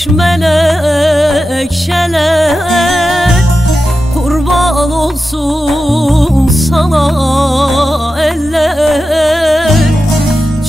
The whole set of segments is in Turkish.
Salmış melekşeler Kurban olsun sana eller.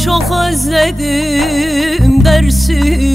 Çok özledim dersin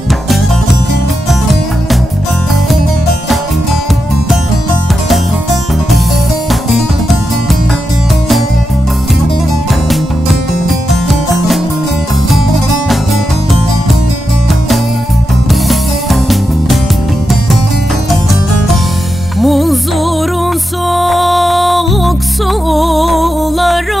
Munzurun soğuk suları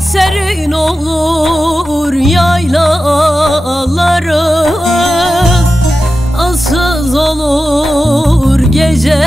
Serin olur yaylaları. Ansız olur geceleri.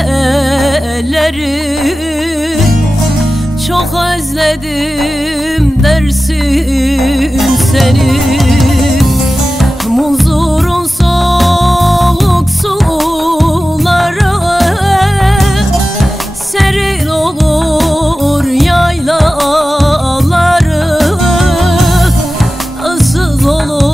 Çok özledim dersin seni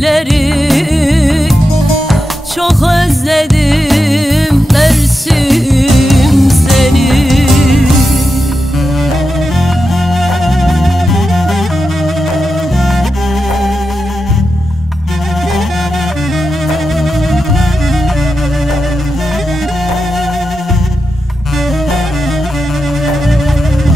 geceleri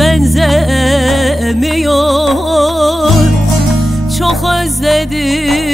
benzemiyor. Çok özledim